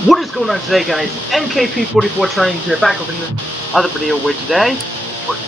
What is going on today guys? NKP44 Training here back with another video where today,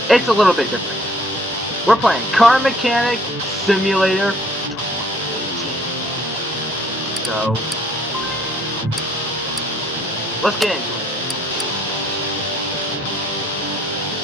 it's a little bit different. We're playing Car Mechanic Simulator 2018. So, let's get into it.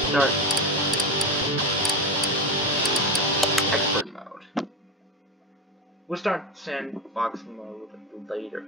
Start. Expert mode. We'll start sandbox mode later.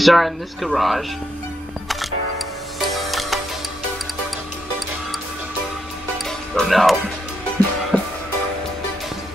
We start in this garage. Oh no.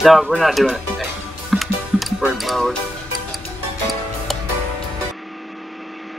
No, we're not doing it. Bird mode.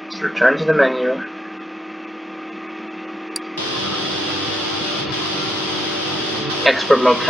Let's return to the menu. Expert mode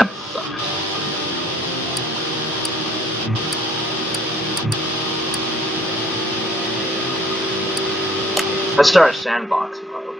Let's start a sandbox mode.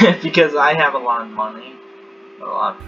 because I have a lot of money. A lot of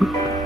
experience.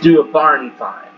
Do a barn find.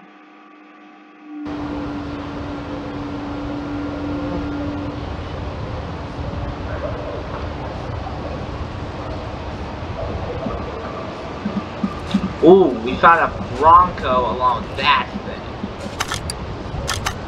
Ooh, we found a Bronco along that thing.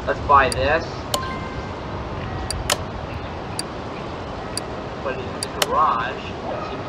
Let's buy this. Put it in the garage.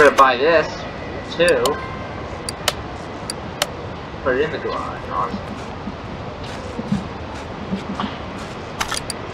We're gonna buy this too. Put it in the garage.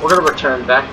We're gonna return back.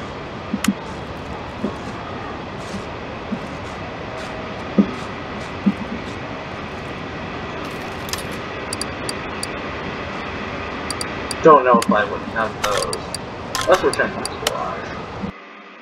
Don't know if I would have those. Let's return to the garage.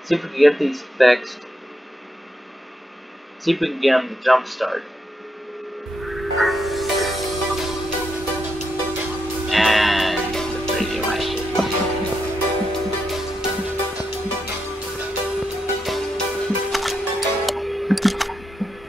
See if we can get these fixed. See if we can get him to jump start. And the radioactive.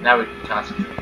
Now we can concentrate.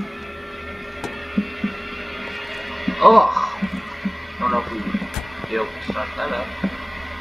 Ugh. I don't know if we will be able to start that up.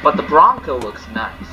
But the Bronco looks nice.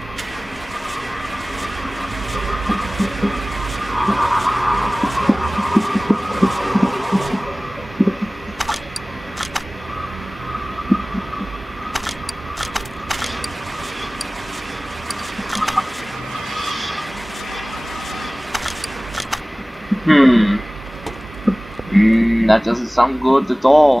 That doesn't sound good at all.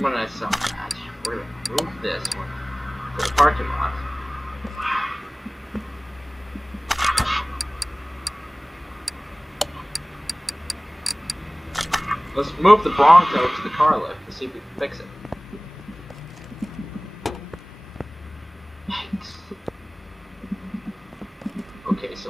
When I saw that, we're gonna move this one to the parking lot. Let's move the Bronco to the car lift to see if we can fix it.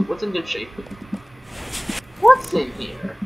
What's in good shape? What's in here?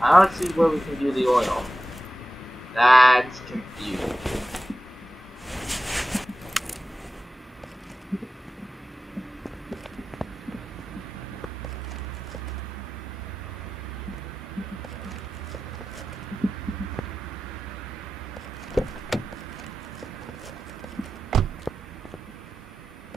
I don't see where we can do the oil. That's confusing.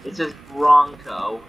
It says Bronco.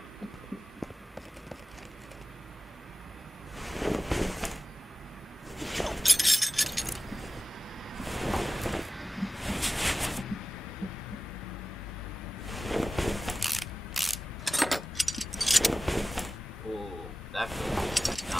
Ooh, that feels no.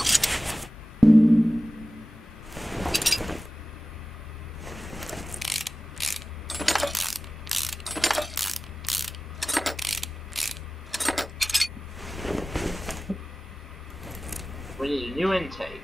New intake.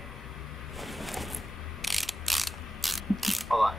Hold on.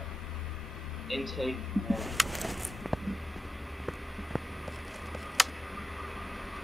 Intake and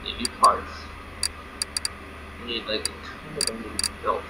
need new parts. Need like kind of a new building.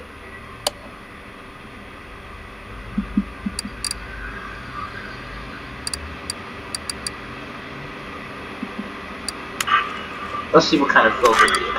Let's see what kind of filter we.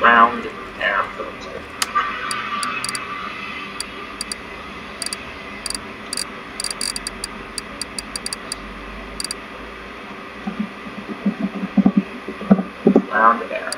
Round air filter. Round air.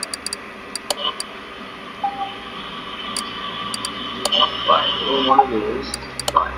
We'll one of these. Fine.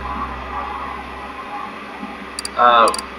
Uh,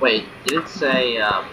wait, did it say, um...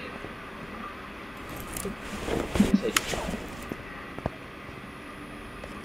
Did it say...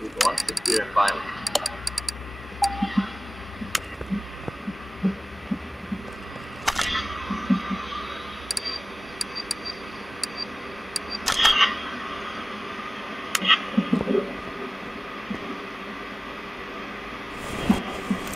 We want computer file.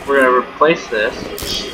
We're gonna replace this.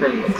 Really bad.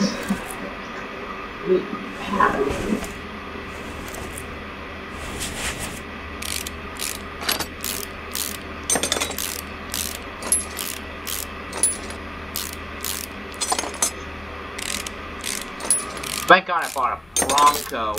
Thank God I bought a Bronco.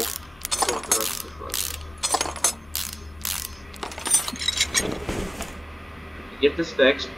Get this fixed.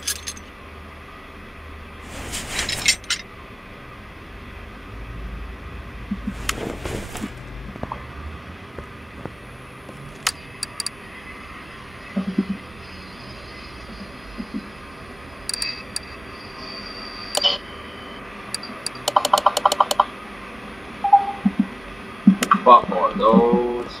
Bought more of those.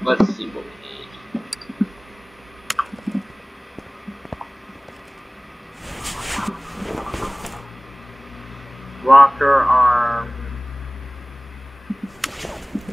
Let's see what we need. Rocker arm.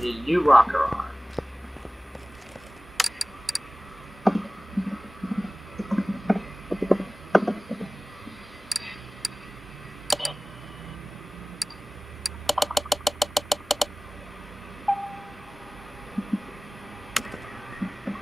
Need new rocker arm.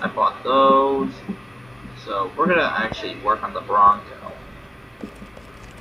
I bought those. So we're gonna actually work on the Bronco.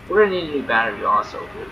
We're gonna need a new battery also, which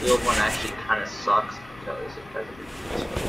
the old one actually kind of sucks because it has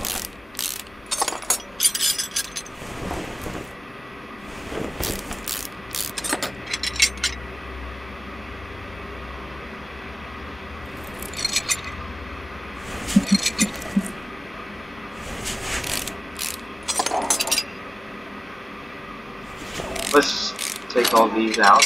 take all these out.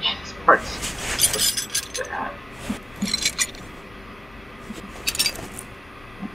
Yeah, this part's bad.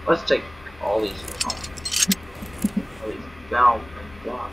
Let's take all these out. All these valve things. block.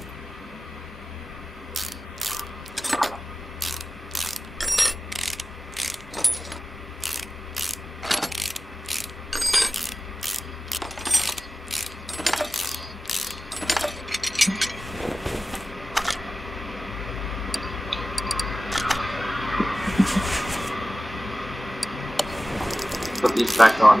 Put these back on.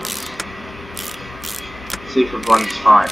Runs fine.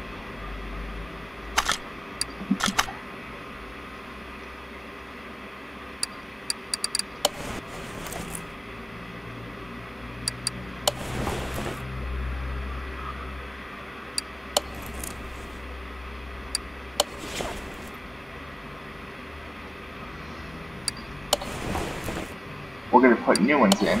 We're gonna put new ones in.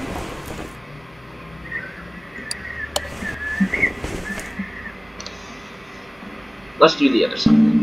Let's do the other side.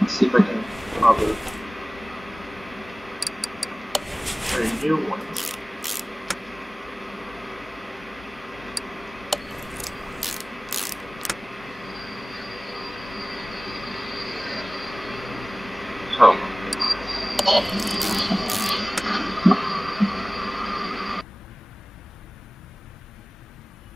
Let's see if I can put a new one.